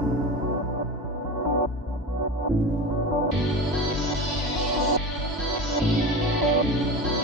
Thank you.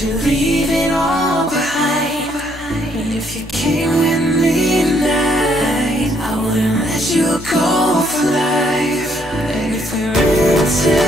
you leave it all behind? And if you came with me tonight, I wouldn't let you go for life. And if we're into